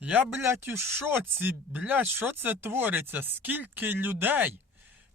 Я, блядь, у шоці, блядь, що це твориться? Скільки людей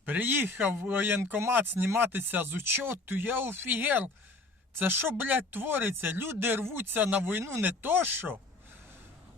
приїхав в воєнкомат зніматися з учету, я офігел. Це що, блядь, твориться? Люди рвуться на війну не то що.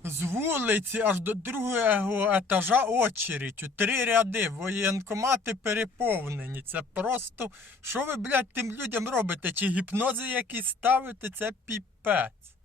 З вулиці аж до другого етажа очередь. У три ряди воєнкомати переповнені. Це просто. Що ви, блядь, тим людям робите? Чи гіпнози якісь ставите? Це піпець.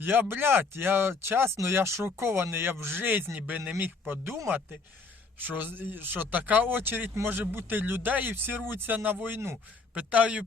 Я, блядь, я чесно, я шокований, я в житті би не міг подумати, що, що така очередь може бути людей і всі рвуться на війну. Питаю,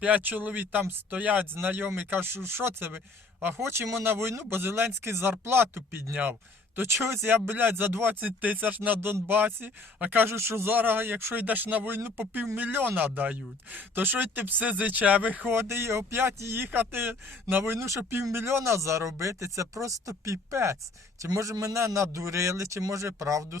п'ять чоловік там стоять, знайомі, кажуть, що це ви? А хочемо на війну, бо Зеленський зарплату підняв. То чогось я, блядь, за 20 тисяч на Донбасі, а кажуть, що зараз, якщо йдеш на війну, по півмільйона дають. То що йти в СЗЧ виходить і опять їхати на війну, щоб півмільйона заробити, це просто піпець. Чи може мене надурили, чи може правду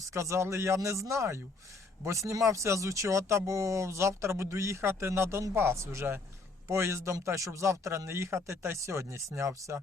сказали, я не знаю. Бо знімався з учота, бо завтра буду їхати на Донбас уже поїздом, та щоб завтра не їхати, та й сьогодні снявся.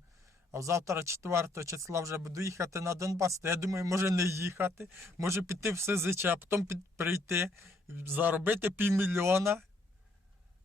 А завтра 4 числа вже буду їхати на Донбас. Я думаю, може не їхати, може піти в СЗЧ, а потім прийти, заробити півмільйона.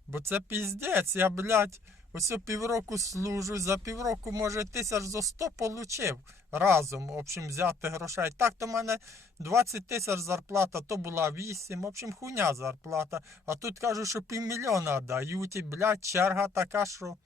Бо це піздець, я, блядь, ось півроку служу, за півроку, може, тисяч за 100 получив разом, в общем, взяти грошей. Так то в мене 20 тисяч зарплата, то була 8, в общем, хуйня зарплата. А тут кажуть, що півмільйона дають, і, блядь, черга така, що.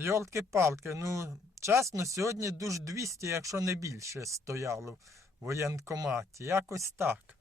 Йолки-палки, ну, чесно, сьогодні душ 200, якщо не більше, стояло в воєнкоматі. Якось так.